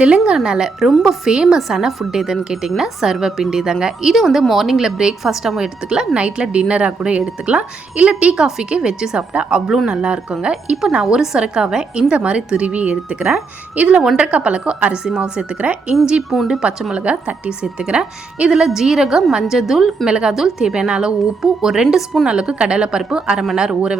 தெலுங்கானாவில் ரொம்ப ஃபேமஸான ஃபுட் எதுன்னு கேட்டிங்கன்னா சர்வப்பிண்டி தாங்க. இது வந்து மார்னிங்கில் பிரேக்ஃபாஸ்ட்டாகவும் எடுத்துக்கலாம் நைட்டில் டின்னராக கூட எடுத்துக்கலாம். இல்லை டீ காஃபிக்கே வச்சு சாப்பிட்டா அவ்வளோ நல்லா இருக்குங்க. இப்போ நான் ஒரு சுரக்காவை இந்த மாதிரி துருவி எடுத்துக்கிறேன். இதில் ஒன்றரை கப் அளவுக்கு அரிசி மாவு சேர்த்துக்கிறேன். இஞ்சி பூண்டு பச்சை மிளகாய் தட்டி சேர்த்துக்கிறேன். இதில் ஜீரகம் மஞ்சத்தூள் மிளகாத்தூள் தேவையான அளவு உப்பு ஒரு ரெண்டு ஸ்பூன் அளவுக்கு கடலைப்பருப்பு அரை மணி நேரம் ஊற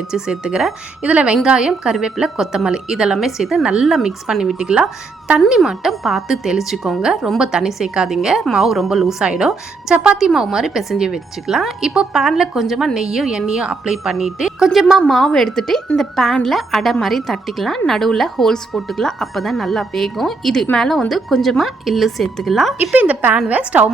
வச்சு சேர்த்துக்கிறேன். இதில் வெங்காயம் கருவேப்பிலை கொத்தமல்லி இதெல்லாமே சேர்த்து நல்லா மிக்ஸ் பண்ணி விட்டுக்கலாம். தண்ணி மட்டும் பார்த்து தெளிச்சுக்கோங்க. ரொம்ப தண்ணி சேர்க்காதீங்க. மாவு ரொம்ப லூஸ் ஆகிடும் சப்பாத்தி மாவு மாதிரி பிசைஞ்சு வச்சுக்கலாம். இப்போ பேனில் கொஞ்சமாக நெய்யோ எண்ணெயோ அப்ளை பண்ணிவிட்டு கொஞ்சமாக மாவு எடுத்துகிட்டு இந்த பேனில் அடை மாதிரி தட்டிக்கலாம். நடுவில் ஹோல்ஸ் போட்டுக்கலாம். அப்போ தான் நல்லா வேகும். இது மேலே வந்து கொஞ்சமாக எள்ளு சேர்த்துக்கலாம். இப்போ இந்த பேன்வை ஸ்டவ்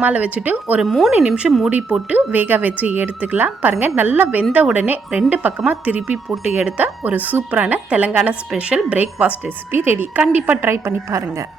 மேலே வச்சுட்டு ஒரு மூணு நிமிஷம் மூடி போட்டு வேக வச்சு எடுத்துக்கலாம். பாருங்கள் நல்லா வெந்த உடனே ரெண்டு பக்கமாக திருப்பி போட்டு எடுத்தால் ஒரு சூப்பரான Telangana special breakfast recipe ready கண்டிப்பாக ட்ரை பண்ணி பாருங்கள் பாருங்கள்